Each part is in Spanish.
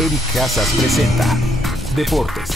Eric Casas presenta Deportes.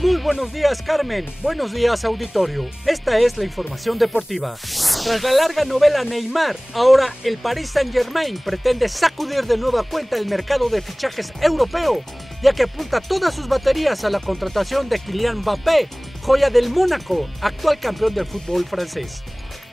Muy buenos días Carmen, buenos días auditorio. Esta es la información deportiva. Tras la larga novela Neymar, ahora el Paris Saint Germain pretende sacudir de nueva cuenta el mercado de fichajes europeo, ya que apunta todas sus baterías a la contratación de Kylian Mbappé, joya del Mónaco, actual campeón del fútbol francés.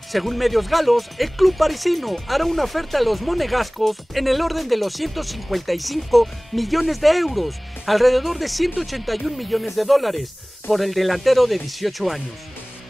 Según medios galos, el club parisino hará una oferta a los monegascos en el orden de los 155 millones de euros, alrededor de 181 millones de dólares, por el delantero de 18 años.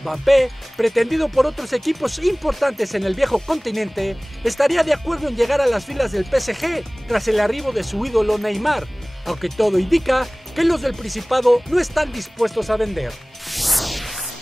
Mbappé, pretendido por otros equipos importantes en el viejo continente, estaría de acuerdo en llegar a las filas del PSG tras el arribo de su ídolo Neymar, aunque todo indica que los del Principado no están dispuestos a vender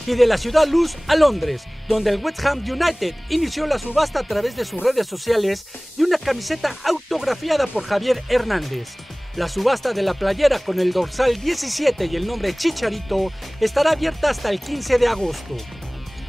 y de la ciudad luz a Londres, donde el West Ham United inició la subasta a través de sus redes sociales de una camiseta autografiada por Javier Hernández. La subasta de la playera con el dorsal 17 y el nombre Chicharito estará abierta hasta el 15 de agosto.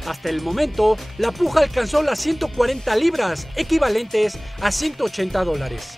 Hasta el momento, la puja alcanzó las 140 libras, equivalentes a 180 dólares.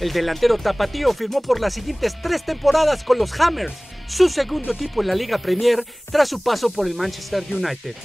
El delantero tapatío firmó por las siguientes tres temporadas con los Hammers, su segundo equipo en la Liga Premier tras su paso por el Manchester United.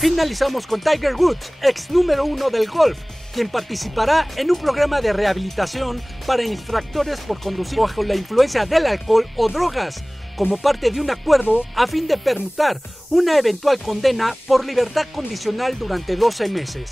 Finalizamos con Tiger Woods, ex número uno del golf, quien participará en un programa de rehabilitación para infractores por conducir bajo la influencia del alcohol o drogas, como parte de un acuerdo a fin de permutar una eventual condena por libertad condicional durante 12 meses.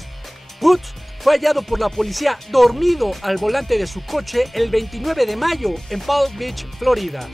Woods fue hallado por la policía dormido al volante de su coche el 29 de mayo en Palm Beach, Florida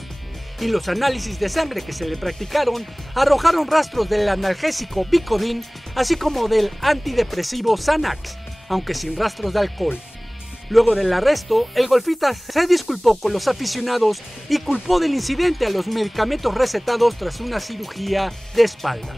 y los análisis de sangre que se le practicaron arrojaron rastros del analgésico Vicodin, así como del antidepresivo Xanax, aunque sin rastros de alcohol. Luego del arresto, el golfista se disculpó con los aficionados y culpó del incidente a los medicamentos recetados tras una cirugía de espalda.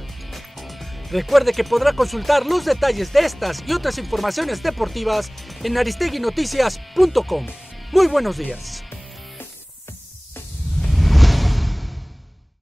Recuerde que podrá consultar los detalles de estas y otras informaciones deportivas en aristeguinoticias.com. Muy buenos días.